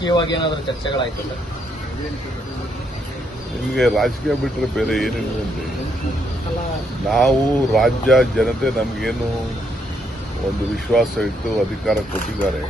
ರಾಜಕೀಯವಾಗಿ ಏನಾದರೂ ಚರ್ಚೆಗಳಾಯ್ತು ಸರ್? ನಿಮಗೆ ರಾಜಕೀಯ ಬಿಟ್ಟರೆ ಬೇರೆ ಏನಿಲ್ಲ ನಾವು ರಾಜ್ಯ ಜನತೆ ನಮಗೇನು ಒಂದು ವಿಶ್ವಾಸ ಇಟ್ಟು ಅಧಿಕಾರ ಕೊಟ್ಟಿದ್ದಾರೆ.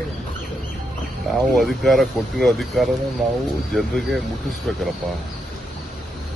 ನಾವು ಅಧಿಕಾರ ಕೊಟ್ಟಿರೋ ಅಧಿಕಾರನ ನಾವು ಜನರಿಗೆ ಮುಟ್ಟಿಸ್ಬೇಕಲ್ಲಪ್ಪ.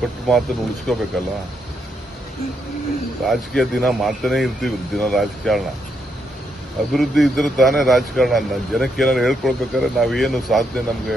ಕೊಟ್ಟು ಮಾತನ್ನು ಉಳಿಸ್ಕೋಬೇಕಲ್ಲ. ರಾಜಕೀಯ ದಿನ ಮಾಡ್ತಾನೆ ಇರ್ತೀವಿ ದಿನ ರಾಜಕಾರಣ. ಅಭಿವೃದ್ಧಿ ಇದ್ರೆ ತಾನೇ ರಾಜಕಾರಣ ನಾನು ಜನಕ್ಕೆ ಏನಾದ್ರು ಹೇಳ್ಕೊಳ್ಬೇಕಾದ್ರೆ ನಾವೇನು ಸಾಧನೆ ನಮಗೆ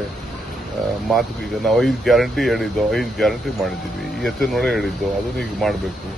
ಮಾತು ಈಗ ನಾವು ಐದು ಗ್ಯಾರಂಟಿ ಹೇಳಿದ್ದು, ಐದು ಗ್ಯಾರಂಟಿ ಮಾಡಿದ್ದೀವಿ. ಈ ನೋಡೇ ಹೇಳಿದ್ದು, ಅದನ್ನು ಈಗ ಮಾಡಬೇಕು.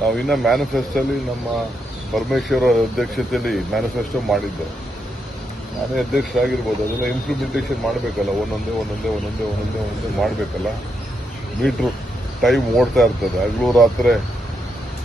ನಾವು ಇನ್ನ ಮ್ಯಾನಿಫೆಸ್ಟೋಲಿ ನಮ್ಮ ಪರಮೇಶ್ವರ ಅಧ್ಯಕ್ಷತೆಯಲ್ಲಿ ಮ್ಯಾನಿಫೆಸ್ಟೋ ಮಾಡಿದ್ದು. ನಾನೇ ಅಧ್ಯಕ್ಷರಾಗಿರ್ಬೋದು. ಅದನ್ನ ಇಂಪ್ಲಿಮೆಂಟೇಷನ್ ಮಾಡಬೇಕಲ್ಲ. ಒಂದೊಂದೇ ಒಂದೊಂದೇ ಒಂದೊಂದೇ ಒಂದೊಂದೇ ಒಂದೊಂದೇ ಮಾಡಬೇಕಲ್ಲ. ಮೀಟ್ರು ಟೈಮ್ ಓಡ್ತಾ ಇರ್ತದೆ. ಹಗಲು ರಾತ್ರಿ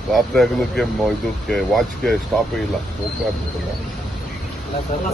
ರಾತ್ರಿ ಹಗಲಕ್ಕೆ ಇದಕ್ಕೆ ವಾಚ್ಗೆ ಸ್ಟಾಪೇ ಇಲ್ಲ. ಹೋಗ್ತಾ ಇರ್ತದಲ್ಲ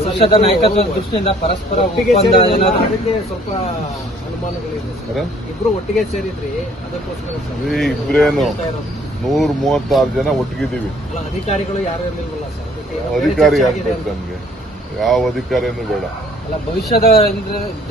ಪಕ್ಷದ ನಾಯಕತ್ವದ ದೃಷ್ಟಿಯಿಂದ ಪರಸ್ಪರ ಒಟ್ಟಿಗೆ ಒಪ್ಪಂದ ಸ್ವಲ್ಪ ಅನುಮಾನಗಳಿದೆ? ಇಬ್ರು ಒಟ್ಟಿಗೆ ಸೇರಿದ್ರಿ ಅದಕ್ಕೋಸ್ಕರ ಇಬ್ರೇನು ನೂರ್ ಮೂವತ್ತಾರು ಜನ ಒಟ್ಟಿಗಿದ್ದೀವಿ. ಅಲ್ಲ ಅಧಿಕಾರಿಗಳು ಯಾರು ಇರ್ಲಿಲ್ವಲ್ಲ ಸರ್? ಅಧಿಕಾರಿ ಆಗ್ಬೇಕು ನಮ್ಗೆ? ಯಾವ ಅಧಿಕಾರಿನೂ ಬೇಡ. ಅಲ್ಲ ಭವಿಷ್ಯದ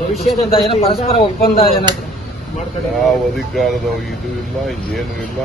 ಭವಿಷ್ಯದಿಂದ ಏನೋ ಪರಸ್ಪರ ಒಪ್ಪಂದ ಏನಾದ್ರು ಯಾವ ಅಧಿಕಾರದ ಇದು ಇಲ್ಲ ಏನು ಇಲ್ಲ.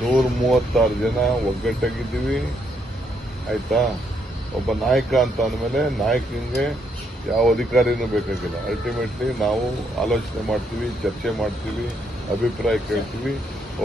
ನೂರ ಮೂವತ್ತಾರು ಜನ ಒಗ್ಗಟ್ಟಾಗಿದ್ದೀವಿ. ಆಯ್ತಾ? ಒಬ್ಬ ನಾಯಕ ಅಂತ ಅಂದಮೇಲೆ ನಾಯಕನಿಗೆ ಯಾವ ಅಧಿಕಾರಿನೂ ಬೇಕಾಗಿಲ್ಲ. ಅಲ್ಟಿಮೇಟ್ಲಿ ನಾವು ಆಲೋಚನೆ ಮಾಡ್ತೀವಿ, ಚರ್ಚೆ ಮಾಡ್ತೀವಿ, ಅಭಿಪ್ರಾಯ ಕೇಳ್ತೀವಿ.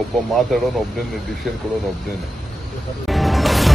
ಒಬ್ಬ ಮಾತಾಡೋನು ಒಬ್ಬನೇ ಡಿಸಿಷನ್ ಕೊಡೋನು ಒಬ್ಬನೇ